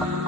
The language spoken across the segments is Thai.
Bye.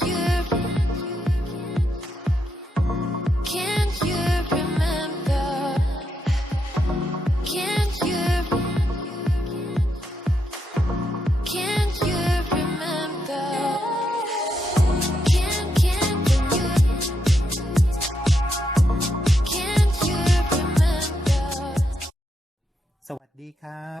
วัสดีครับ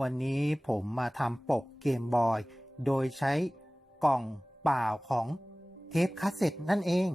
วันนี้ผมมาทำปกเกมบอย โดยใช้กล่องเปล่าของเทปคาสเซ็ตนั่นเอง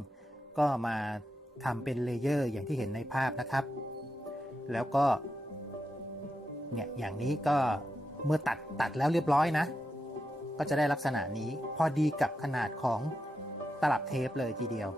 ก็มาทำเป็นเลเยอร์อย่างที่เห็นในภาพนะครับ แล้วก็ เนี่ยอย่างนี้ก็เมื่อตัดตัดแล้วเรียบร้อยนะ ก็จะได้ลักษณะนี้พอดีกับขนาดของตลับเทปเลยทีเดียว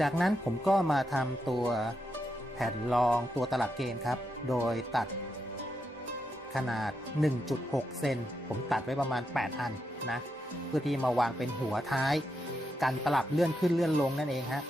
จากนั้นผมก็มาทำตัวแผ่นรองตัวตลับเกมครับ โดยตัดขนาด 1.6 เซน ผมตัดไว้ประมาณ 8 อันนะ เพื่อที่มาวางเป็นหัวท้ายกันตลับเลื่อนขึ้นเลื่อนลงนั่นเองฮะ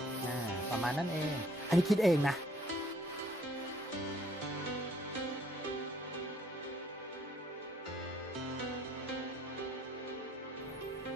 ประมาณนั้นเอง อันนี้คิดเองนะ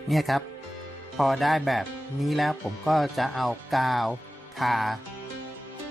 เนี่ยครับ พอได้แบบนี้แล้วผมก็จะเอากาวทา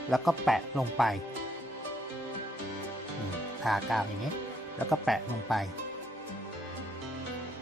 แล้วก็แปะลงไปทากาวอย่างนี้ แล้วก็แปะลงไป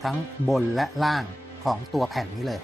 ทั้งบนและล่างของตัวแผ่นนี้เลย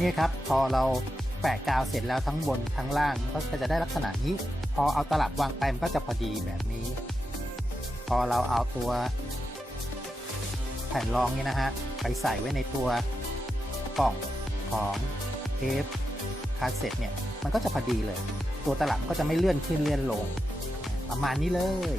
นี่ครับพอเราแปะกาวเสร็จแล้วทั้งบนทั้งล่างก็จะได้ลักษณะนี้ พอเอาตลับวางไปมันก็จะพอดีแบบนี้ พอเราเอาตัวแผ่นรองนี้นะฮะไปใส่ไว้ในตัวกล่องของเทปคาสเซ็ตเนี่ยมันก็จะพอดีเลย ตัวตลับมันก็จะไม่เลื่อนขึ้นเลื่อนลง ประมาณนี้เลย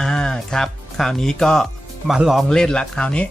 อ่าครับ คราวนี้ก็มาลองเล่นละคราวนี้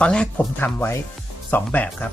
ตอนแรกผมทำไว้ 2 แบบครับ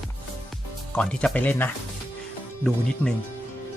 ก่อนที่จะไปเล่นนะ ดูนิดนึง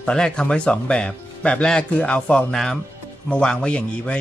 ตอนแรกทำไว้ 2 แบบ แบบแรกคือเอาฟองน้ำมาวางไว้อย่างนี้ไว้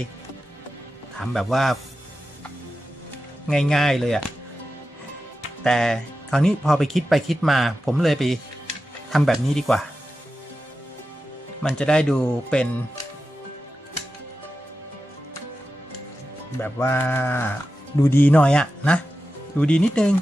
ทำแบบว่า ง่ายๆเลยอะ่ะ แต่คราวนี้พอไปคิดไปคิดมา ผมเลยไปทำแบบนี้ดีกว่า มันจะได้ดูเป็น แบบว่าดูดีหน่อยอะนะ ดูดีนิดนึง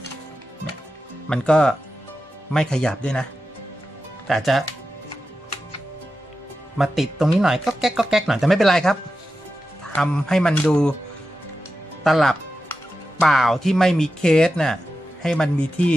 เนี่ยมันก็ไม่ขยับด้วยนะ แต่จะ มาติดตรงนี้หน่อยก็แก๊กก็แก๊กหน่อยแต่ไม่เป็นไรครับทำให้มันดูตลับเปล่าที่ไม่มีเคสน่ะให้มันมีที่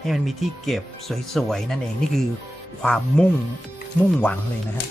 ให้มันมีที่เก็บสวยๆนั่นเองนี่คือความมุ่งมุ่งหวังเลยนะฮะ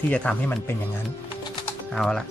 ที่จะทำให้มันเป็นอย่างนั้น เอาละ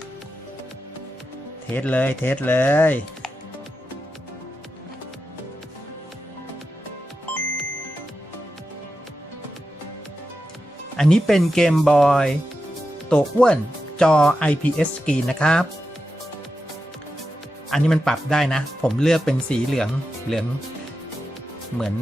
สเลย เทสเลย อันนี้เป็นเกมบอยตัวอ้วนจอ IPS screen นะครับ อันนี้มันปรับได้นะ ผมเลือกเป็นสีเหลือง เหลือง เหมือน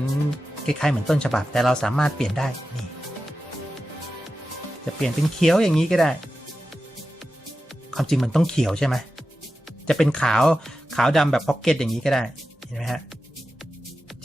คล้ายๆเหมือนต้นฉบับ แต่เราสามารถเปลี่ยนได้ นี่ จะเปลี่ยนเป็นเขียวอย่างนี้ก็ได้ ความจริงมันต้องเขียวใช่ไหม จะเป็นขาวขาวดำแบบพ็อกเก็ตอย่างนี้ก็ได้เห็นไหมฮะ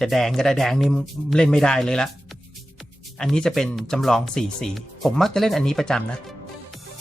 จะแดงก็ได้แดงนี่เล่นไม่ได้เลยละอันนี้จะเป็นจำลองสีสี ผมมักจะเล่นอันนี้ประจำนะ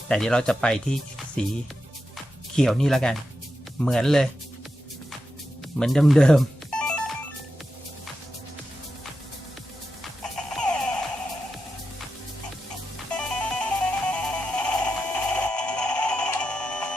แต่เดี๋ยวเราจะไปที่สีเขียวนี่แล้วกัน เหมือนเลย เหมือนเดิมๆ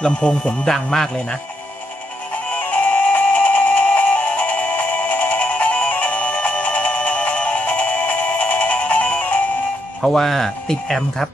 ลำโพงผมดังมากเลยนะ เพราะว่าติดแอมครับ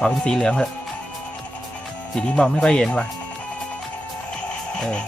ขอเป็นสีเหลืองเถอะ สีนี้มองไม่ค่อยเห็นว่ะ เออ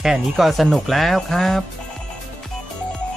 แค่นี้ก็สนุกแล้วครับ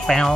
แปว